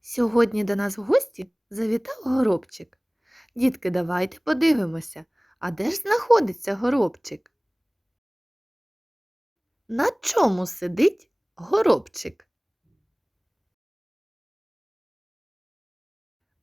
Сьогодні до нас в гості завітав горобчик. Дітки, давайте подивимося, а де ж знаходиться горобчик? На чому сидить горобчик?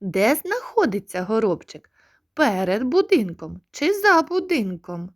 Де знаходиться горобчик? Перед будинком чи за будинком?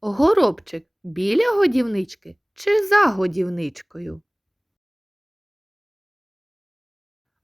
Горобчик біля годівнички чи за годівничкою?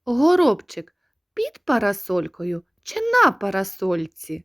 Горобчик під парасолькою чи на парасольці?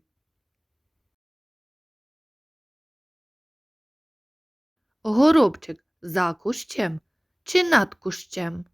Горобчик за кущем чи над кущем?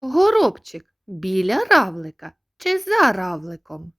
Горобчик біля равлика чи за равликом?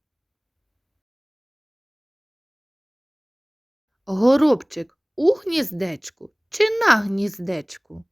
Горобчик у гніздечку чи на гніздечку?